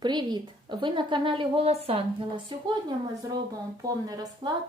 Привіт! Ви на каналі Голос Ангела. Сьогодні ми зробимо повний розклад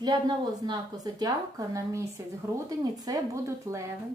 для одного знаку зодіака на місяць грудень. Це будуть леви.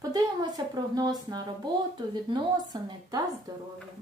Подивимося прогноз на роботу, відносини та здоров'я.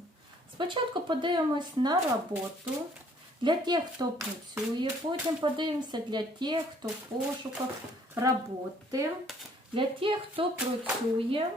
Спочатку подивимось на роботу для тих, хто працює, потім подивимося для тих, хто в пошуках роботи, для тих, хто працює,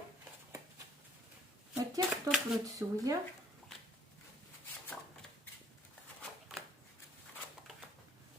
для тих, хто працює.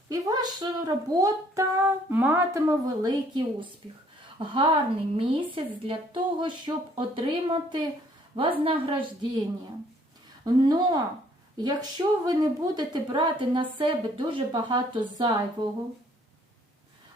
І ваша робота матиме великий успіх. Гарний місяць для того, щоб отримати вознаграждення. Но якщо ви не будете брати на себе дуже багато зайвого,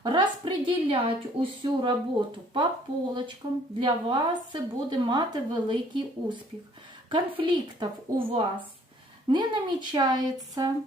розподіляти усю роботу по полочкам, для вас це буде мати великий успіх. Конфліктів у вас не намічається.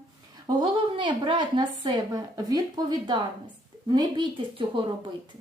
Головне брати на себе відповідальність. Не бійтесь цього робити.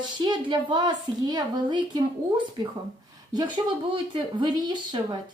Ще для вас є великим успіхом, якщо ви будете вирішувати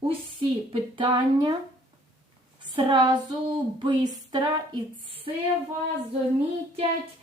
усі питання сразу, бистро, і це вас замітять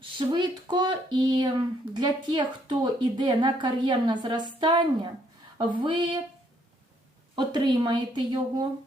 швидко. І для тих, хто йде на кар'єрне зростання, ви отримаєте його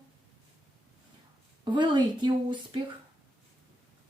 великий успіх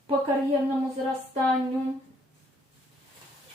по кар'єрному зростанню.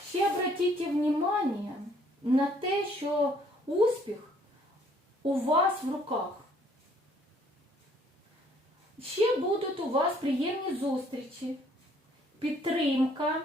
Ще обратіть внимание на те, що успіх у вас в руках. Ще будуть у вас приємні зустрічі, підтримка.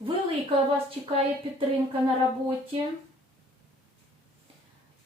Велика вас чекає підтримка на роботі.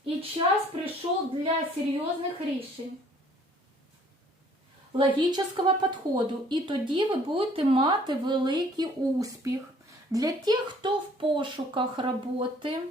І час прийшов для серйозних рішень логічного підходу, і тоді ви будете мати великий успіх. Для тих, хто в пошуках роботи,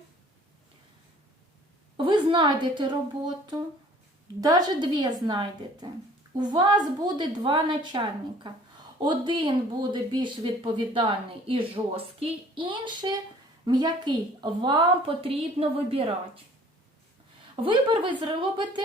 ви знайдете роботу, навіть дві знайдете. У вас буде два начальника. Один буде більш відповідальний і жорсткий, інший м'який. Вам потрібно вибирати. Вибір ви зробите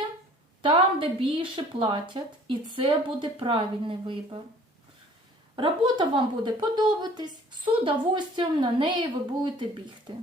там, де більше платять, і це буде правильний вибір. Робота вам буде подобатись, з удовольствием на неї ви будете бігти.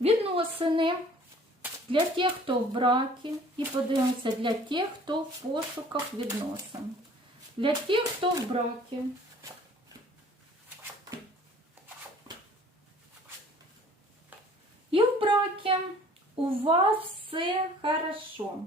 Відносини для тих, хто в бракі, і подивимося для тих, хто в пошуках відносин. Для тих, хто в бракі. І в бракі у вас все хорошо.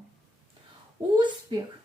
Успіх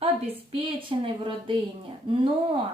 обезпечений в родині, но,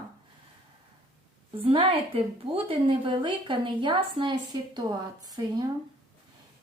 знаєте, буде невелика неясна ситуація.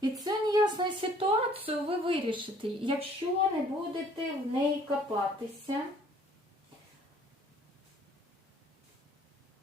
І цю неясну ситуацію ви вирішите, якщо не будете в неї копатися.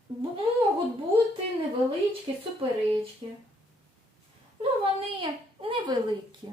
Можуть бути невеличкі суперечки. Ну, вони невеликі.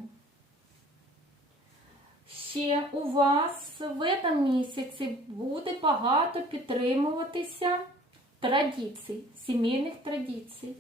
Ще у вас в цьому місяці буде багато підтримуватися традицій, сімейних традицій.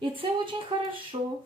І це дуже хорошо.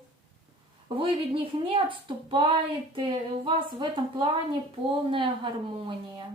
Ви від них не відступаєте, у вас в этом плані повна гармонія.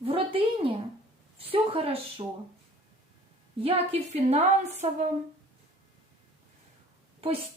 В родині все хорошо, як і в фінансовому,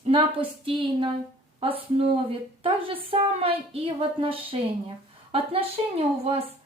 на постійной основе. Так же самое и в отношениях. Отношения у вас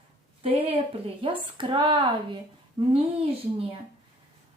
теплі, яскраві, ніжні,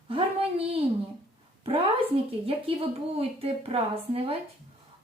гармонійні. Праздники, які ви будете празднувати,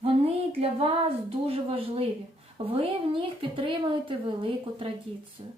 вони для вас дуже важливі. Ви в них підтримуєте велику традицію.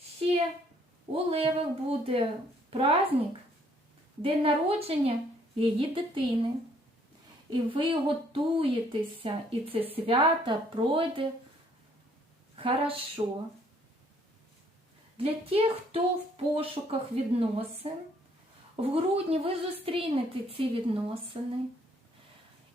Ще у Левих буде праздник, день народження її дитини. І ви готуєтеся, і це свято пройде хорошо. Для тих, хто в пошуках відносин, в грудні ви зустрінете ці відносини.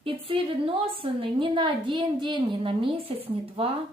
І ці відносини не на один день, не на місяць, не два.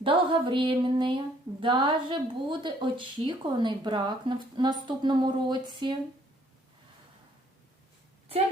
Довговременні, даже буде очікуваний брак в наступному році.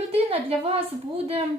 Людина для вас буде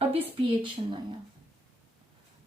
обезпеченою,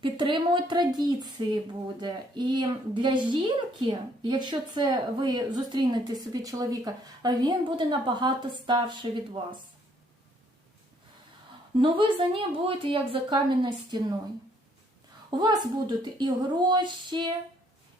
підтримує традиції буде. І для жінки, якщо це ви зустрінете собі чоловіка, він буде набагато старший від вас. Но ви за ним будете як за кам'яною стіною. У вас будуть і гроші,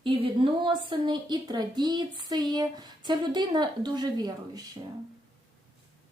і відносини, і традиції. Ця людина дуже віруюча,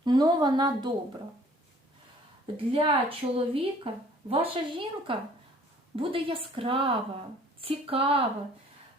но вона добра. Для чоловіка ваша жінка буде яскрава, цікава.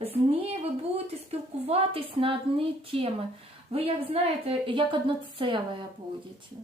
З нею ви будете спілкуватись на одні теми. Ви, як знаєте, як одноцеле будете.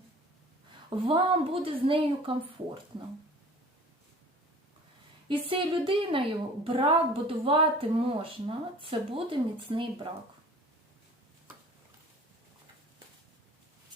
Вам буде з нею комфортно. І з цією людиною брак будувати можна, це буде міцний брак.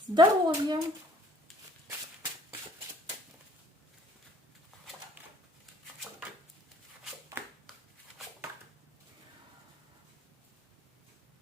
Здоров'я.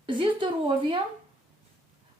Зі здоров'ям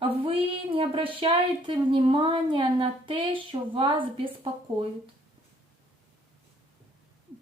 ви не обращаєте внимания на те, що вас беспокоїть.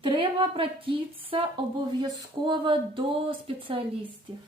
Треба обратитися обов'язково до спеціалістів.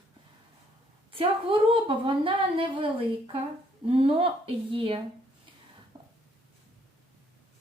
Ця хвороба, вона невелика, но є.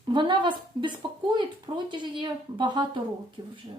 Вона вас безпокоїть протягом багато років вже.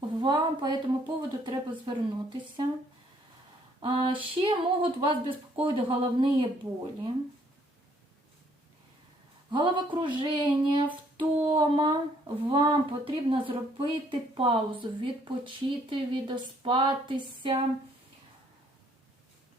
Вам по цьому поводу треба звернутися. Ще можуть вас беспокоїти головні болі, головокруження, втома. Вам потрібно зробити паузу, відпочити, відоспатися.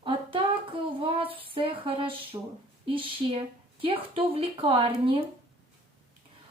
А так у вас все хорошо. І ще, ті, хто в лікарні,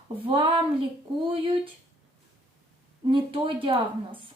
вам лікують не той діагноз.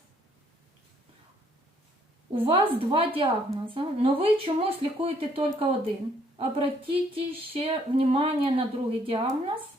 У вас два діагнози, але ви чомусь лікуєте тільки один. Обратіть ще внимание на другий діагноз.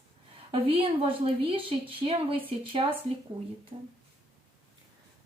Він важливіший, чим ви зараз лікуєте.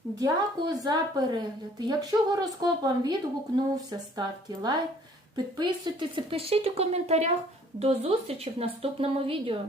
Дякую за перегляд. Якщо гороскоп вам відгукнувся, ставте лайк, підписуйтесь, пишіть у коментарях. До зустрічі в наступному відео.